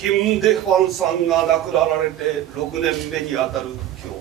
金デファンさんが亡くなられて6年目にあたる今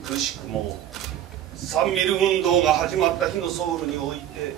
日。くしくもサンミル運動が始まった日のソウルにおいて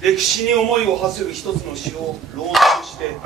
歴史に思いを馳せる一つの詩を朗読して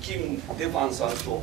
金デファンさんと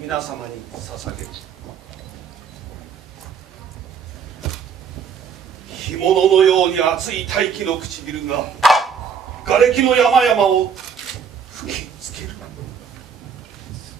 皆様に捧げる。干物のように熱い大気の唇が瓦礫の山々を吹きつける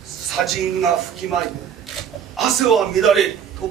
砂塵が吹き舞い汗は乱れと。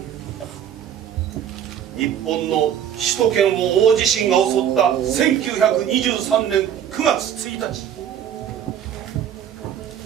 日本の首都圏を大地震が襲った。1923年9月1日。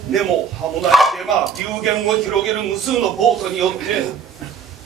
根も葉もない山流言を広げる無数のボートによって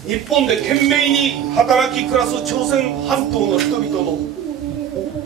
日本で懸命に働き暮らす朝鮮半島の人々の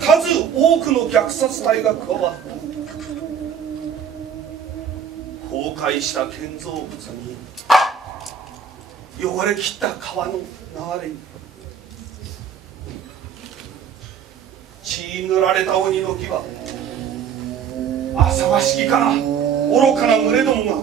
数多くの虐殺隊が加わった崩壊した建造物に汚れきった川の流れに血塗られた鬼の牙浅ましきから愚かな群れどもが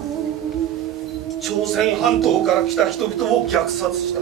朝鮮半島から来た人々を虐殺した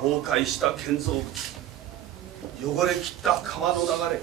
崩壊した建造物汚れきった川の流れ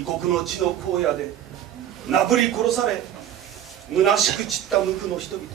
異国の地の荒野でなぶり殺され虚しく散った無垢の人々。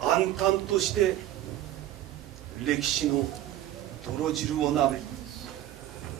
暗淡として歴史の泥汁をなめ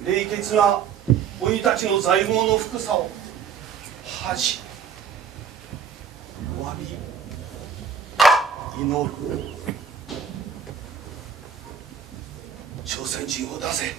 冷血な鬼たちの財宝の福さを恥じ詫び祈る。朝鮮人を出せ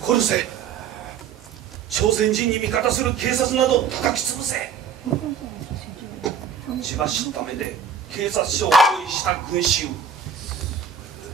殺せ。朝鮮人に味方する警察など叩き潰せ。千葉市ためで警察署を用意した群衆。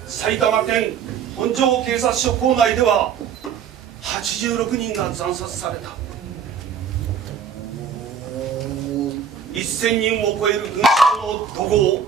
埼玉県本庄警察署構内では86人が惨殺された。1000人を超える群衆の怒号。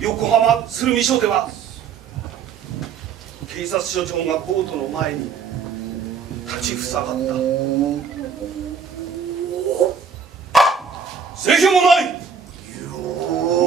横浜鶴見署では警察署長がボートの前に立ちふさがった。政権もない。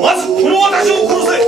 まずこの私を殺せ。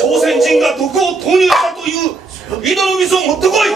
朝鮮人が毒を投入したという井戸の水を持ってこい。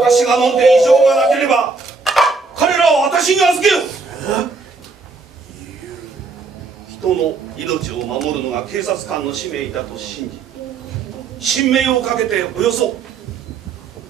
私が飲んで異常がなければ彼らは私に預けよ。人の命を守るのが警察官の使命だと信じ新命をかけておよそ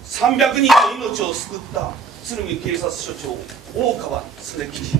300人の命を救った鶴見警察署長大川常吉。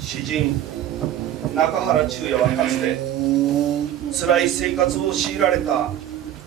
詩人中原中也はかつて辛い生活を強いられた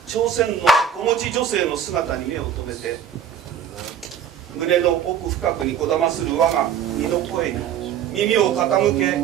朝鮮の子持ち女性の姿に目を留めて胸の奥深くにこだまする我が身の声に耳を傾け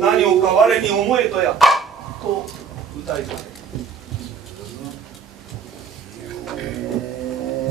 何をか我に思えとやと歌いかけ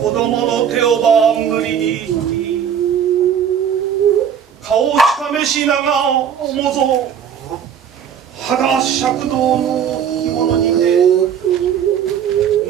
子供の手をばんぐりに引き顔をしかめしながら思ぞ。肌尺道の着物にて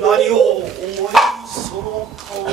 何を思いその顔ぞ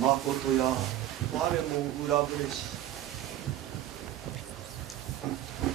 まことや我も裏ぶれし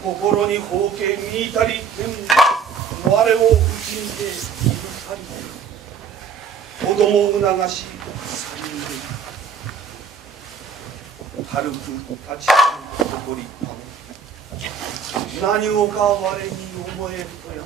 心に宝剣見たり天我を打ちにているかり子供を促し去りぬ軽く立ち誇り何をか我に思えるとや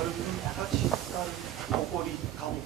軽く立ち去る誇りかも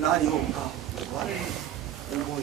何をか我に思え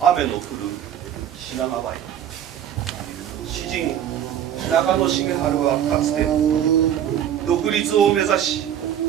雨の降る品川へ詩人長野茂春はかつて独立を目指し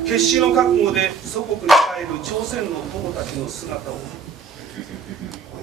決死の覚悟で祖国に帰る朝鮮の友たちの姿を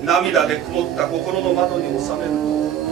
涙で曇った心の窓に収める「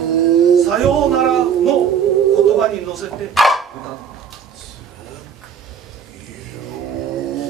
さようなら」の言葉に乗せて歌った。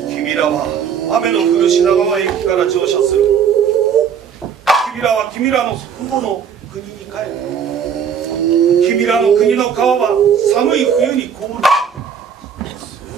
君らは雨の降る品川駅から乗車する。君らは君らの祖父母の国に帰る。君らの国の川は寒い冬に凍る。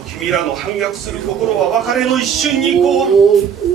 君らの反逆する心は別れの一瞬に凍る。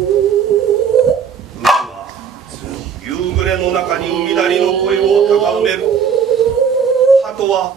は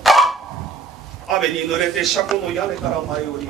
雨に濡れて車庫の屋根から舞い降り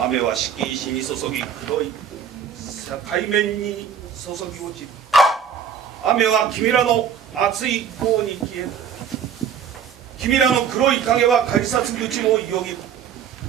雨は敷石に注ぎ黒い海面に注ぎ落ちる。雨は君らの熱い方に消える。君らの黒い影は改札口もよぎる。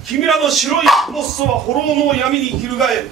君らの白いのっそは炎の闇に翻る。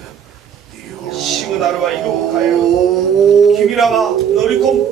シグナルは色を変える。君らは乗り込む。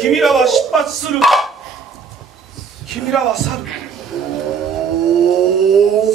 君らは出発する。君らは去る。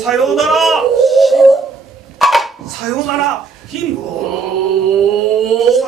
さようなら。さようなら。金さ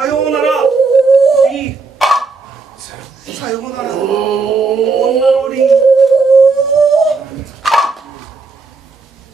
ようなら。金さようなら。女のリン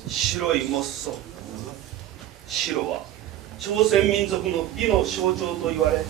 白いモッソ白は朝鮮民族の美の象徴と言われ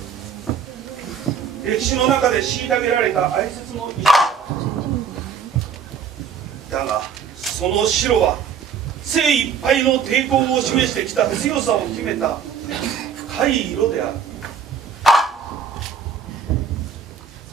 歴史の中で虐げられた哀切の石だがその白は精いっぱいの抵抗を示してきた強さを決めた深い色である。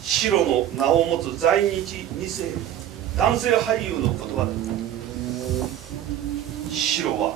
白の名を持つ在日2世男性俳優の言葉だ白は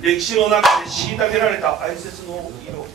歴史の中で虐げられた哀切の色。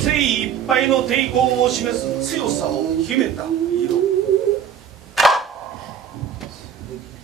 精いっぱいの抵抗を示す強さを秘めた色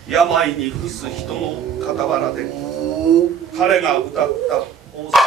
病に伏す人の傍らで彼が歌った大歌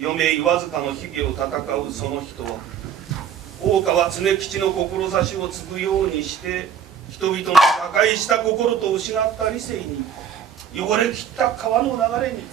余命わずかの日々を戦うその人は大川常吉の志を継ぐようにして人々の破壊した心と失った理性に汚れきった川の流れに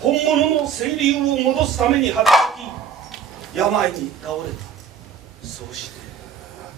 本物の清流を戻すために働き病に倒れた。そうして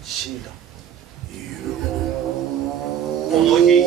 死んだ。この日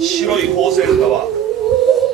白い宝泉川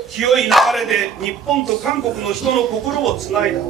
清い流れで日本と韓国の人の心をつないだ。そ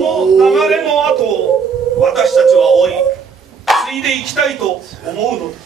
の流れの後を私たちは追い。継いでいきたいと思うのだ。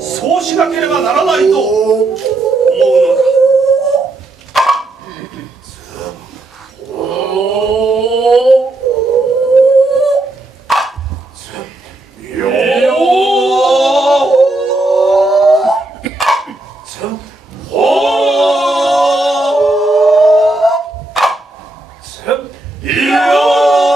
そうしなければならないと思うのだ。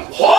よ